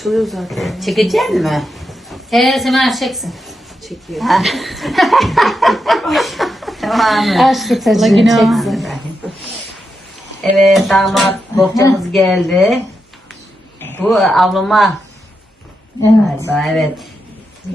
Açılıyor zaten. Çekecek mi? He Sema çeksin. Çekiyor. Tamam. Tutacı çeksin. Evet damat bohçamız geldi. Bu avluma Evet. galiba evet.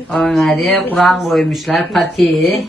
Onları Kur'an koymuşlar. Pati,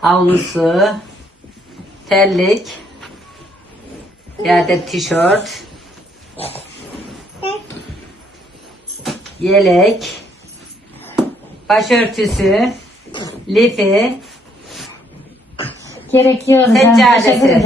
havlusu, terlik, bir adet tişört, yelek, başörtüsü, lifi, Gerekiyor. Seccadesi.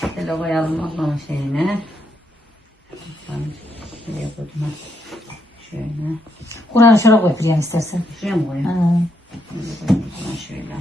Şöyle koyalım ablamın şeyine. Şöyle koydum. Şöyle. Kur'an'ı şöyle koy Priyan istersen. Şuraya mı koyayım? Ha. Şöyle koyayım o zaman Şöyle.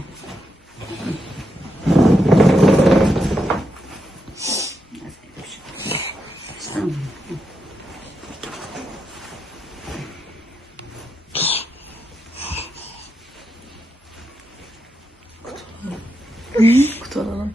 Kutu alalım.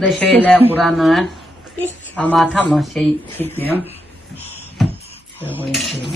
Da şöyle Kur'an'ı ama tam şey gitmiyor. Şöyle koyayım şöyle.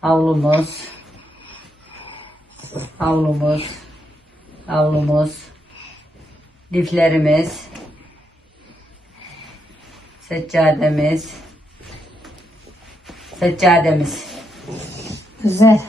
Havlumuz. Havlumuz. Havlumuz. Liflerimiz. Seccademiz. Seccademiz. Güzel.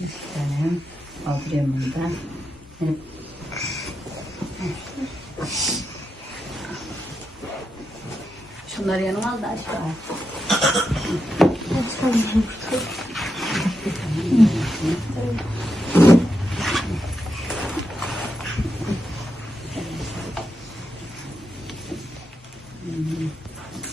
Benim. Kaldırıyorum bunu da. Yanıma al da aşağı.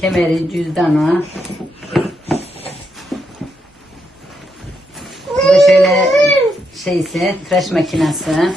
Kemeri, cüzdanı. Bu şöyle şeysi, tıraş makinesi.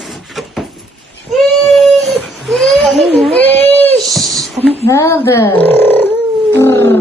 Ne oldu?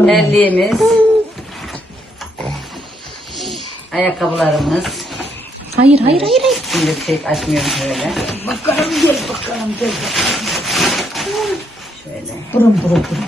Terliğimiz. Ayakkabılarımız. Hayır hayır hayır. hayır. Şimdi şey açmıyorum şöyle. Bakalım gel bakalım gel. Şöyle. Burun burun burun.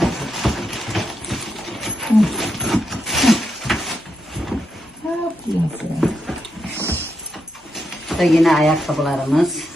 Da yine ayakkabılarımız.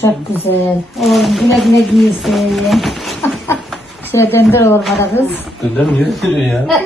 Çok güzel. Oğlum güle güle giysin. Şöyle döndür olmadı kız. Gündem niye sürüyor ya?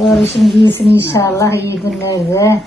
Oğlum şimdi giysin inşallah iyi günlerde.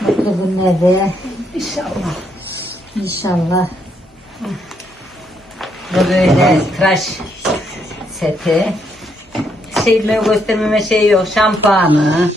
Mutlu günlerde. İnşallah. İnşallah. Bu böyle tıraş seti. Şeyime göstermeme şey yok. Şampuanı.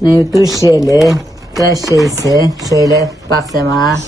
Ne, duş jeli. Tıraş şeysi. Şöyle bak Sema.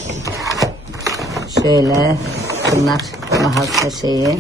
Şöyle tırnak mahası şeyi.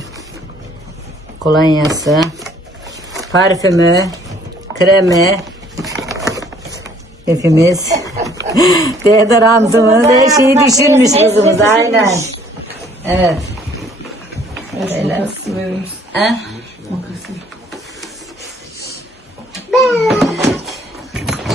Kolonyası. Parfümü. Kremi. Hepimiz. Deodorantımız her şeyi düşünmüş kızımız aynen. Evet. Öyle. Nasıl verir misin? Eh?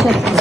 Çok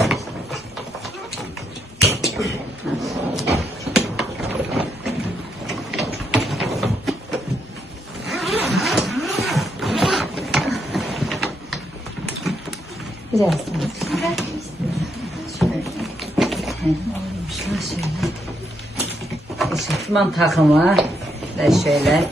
Biraz daha. Eşofman takımı ve şöyle.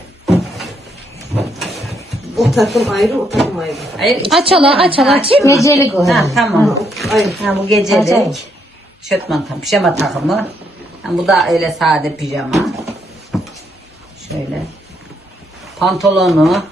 O takım ayrı, o takım ayrı. Hayır, iki- Aç ala aç ala aç. Gecelik o. Ha, tamam. Ayrı. Ha, bu gecelik. Eşofman takımı, pijama takımı. Ha, bu da öyle sade pijama. Şöyle. Pantolonu.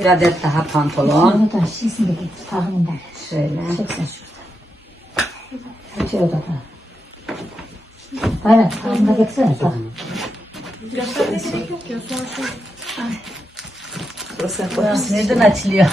Bir adet daha pantolon. Onu da şişini de getir. Tahmin de. Şöyle. Çeksen şurada. Şöyle da. Aynen. Tahmin de getirsene. Tak. Burası yaparsın. Nereden açılıyor?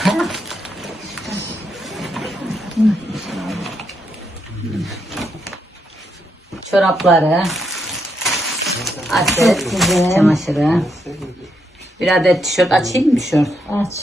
Çorapları. Güzel. çamaşırı. Bir adet tişört açayım mı tişört? Aç.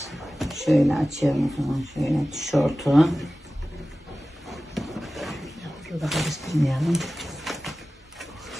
Şöyle açıyorum o zaman. Şöyle tişörtü. Burada karıştırmayalım.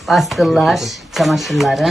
Bastırlar, çamaşırları.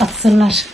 Basırlar.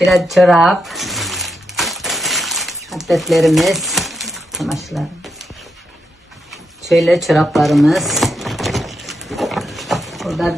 Biraz çorap. Atletlerimiz. Çamaşırlar. Şöyle çoraplarımız. Burada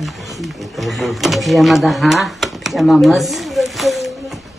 pijama daha. Pijamamız.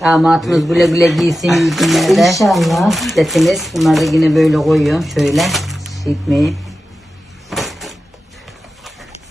Damatımız güle güle giysin iyi günlerde. İnşallah. Atletimiz. Bunları da yine böyle koyuyorum. Şöyle. Gitmeyi.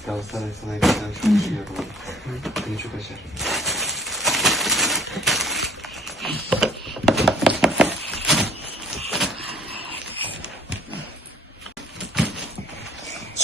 Galatasaray sana güzel bir şey yapalım. Beni çok açar.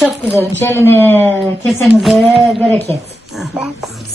Çok güzel. Eline kesenize bereket.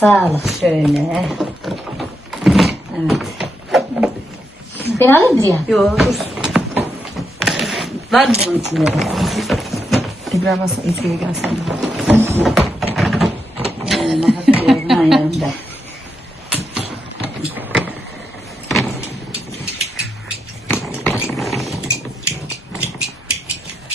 Sağlık. Şöyle. Evet. Ben alayım mı Cihan? Yok dur. Var mı bunun içinde? İbrahim Hasan ülkeye gelsin. Ee,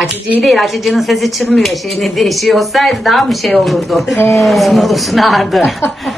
ayarımda. Açıcıyı değil, açıcının sesi çıkmıyor. Şeyini değişiyor olsaydı daha mı şey olurdu? Ee. Uzun olursun ağırdı.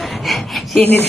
Şeyini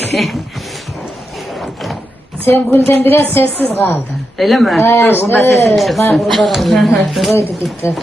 Sen Gül'den biraz sessiz kaldın. Öyle mi? Ha, Dur burada sesin ben çıksın. kurban olayım. Koydu gitti.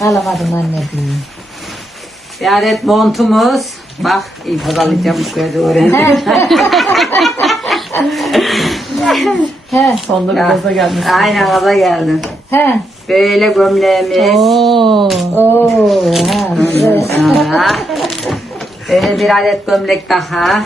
Alamadım anne diyeyim. Bir adet montumuz. Bak iyi pazarlayacağım şöyle öğrendim. He, Sonunda bir gaza gelmiş. Aynen gaza geldim. he. Böyle gömleğimiz. Oo. Oo, ha. Sonra böyle bir adet gömlek daha.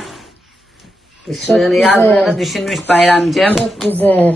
Işığını güzel. yazdığını düşünmüş bayramcığım. Çok güzel.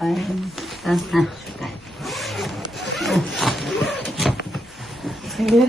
Aynen. Ha, ha, böyle?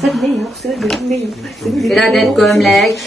Sen ne yok? Sen benim neyim? Bir adet gömlek.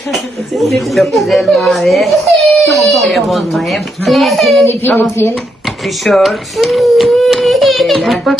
Çok güzel mavi. Şöyle bozmayayım. Pil pil pil pil. Tişört. Şöyle. Bak.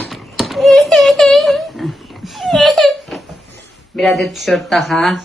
Bir adet tişört daha.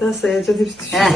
Daha sayacağım düşüyor. Heh.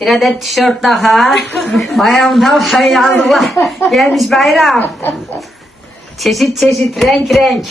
Bir adet tişört daha. Bayramda bayramlar. Gelmiş bayram. Çeşit çeşit renk renk.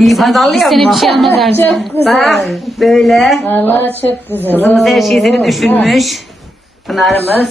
İyi pazarlıyor mu? şey Çok güzel. Bak böyle. Valla çok güzel. Kızımız her şeyini Oo, düşünmüş. Pınar'ımız.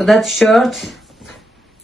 Bu da tişört.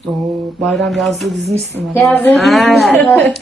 Oo, bayram yazdığı dizmişsin. bana. Yazın Ha.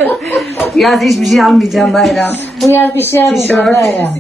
Yaz hiçbir şey almayacağım bayram. Bu yaz bir şey yapmayacağım Tişört. bayram.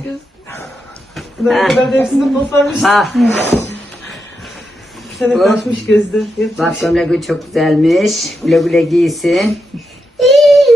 Ben kadar da hepsini toplarmış. Bak, Bir Bu. kaçmış gözde. Yapacak bak gömleği çok güzelmiş. Güle güle giysin.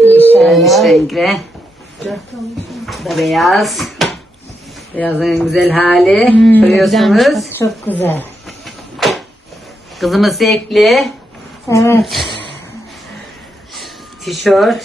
İnşallah. renkli. Bu da beyaz. Beyazın en güzel hali. Görüyorsunuz. Çok güzel. Kızımız zevkli. Evet. Tişört.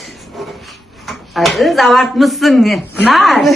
Kız abartmışsın. Nar.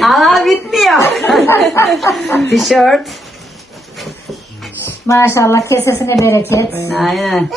Hala bitmiyor. Tişört. Maşallah kesesine bereket. Aynen.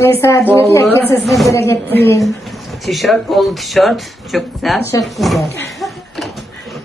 Mesela diyor ya Bollu. kesesine bereket diyeyim. Tişört, bol tişört. Çok güzel. Çok güzel.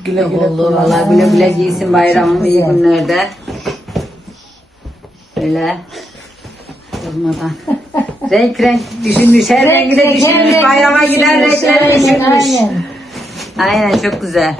Güle güle. Bollu valla güle güle giysin bayramım iyi günlerde. Böyle. Durmadan. renk renk düşünmüş. Her rengi de düşünmüş. Bayrama giden renkleri düşünmüş. Aynen çok güzel.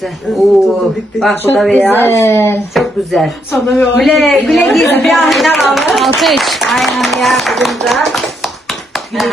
Güzel. Oo, bak bu Çok da beyaz. güzel. Çok güzel. Sana bir Güle güle giysin. Bir an tamam. Alkış. Aynen ya kızımıza.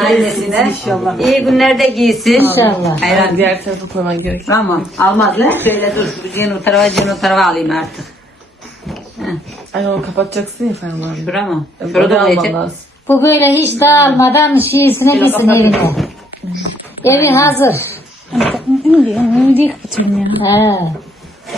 Annesine. İnşallah. İyi günlerde giysin. İnşallah. Hayran. Diğer tarafa koyman gerek. Tamam. Almaz lan. Şöyle dur. Cino tarafa, cino tarafa alayım artık. Ay onu kapatacaksın ya fermuarı. Şura mı? Burada Şurada alman lazım. Bu böyle hiç dağılmadan şiirsine gitsin evine. Evi hazır. He.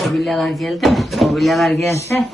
Mobilyalar geldi mi? Mobilyalar gelse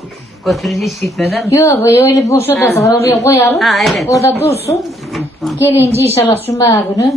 götürür hiç gitmeden. Yok öyle boş odası var oraya koyalım. Ha, evet. Orada dursun. Gelince inşallah cuma günü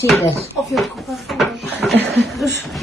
şeyler.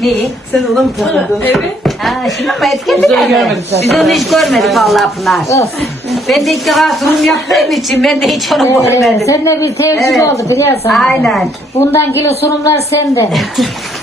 Neyi? Sen ona mı takıldın? Evet. Ha, şimdi ama onu görmedik Biz onu hiç görmedik vallahi Pınar. Olsun. Ben de ilk defa sunum yaptığım için ben de hiç onu Ee, görmedim. seninle bir tevcih Evet. oldu biliyorsun. Aynen. Bundan kilo sunumlar sende.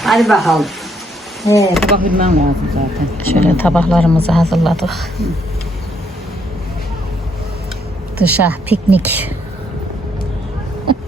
Hadi bakalım. Evet. Tabak bilmem lazım zaten. Şöyle tabaklarımızı hazırladık. Dışa piknik.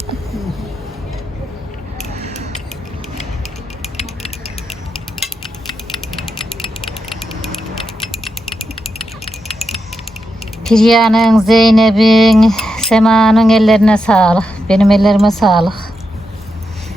Pirya'nın, Zeynep'in, Sema'nın ellerine sağlık. Benim ellerime sağlık.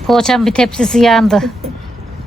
Poğaçam bir tepsisi yandı.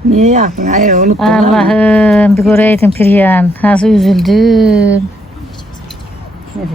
Niye yaptın? Hayır unuttum. Allah'ım bir göreydin Perihan. Nasıl üzüldüm.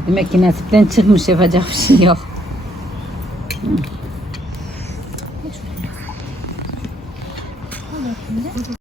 Demek ki nasipten çıkmış yapacak bir şey yok.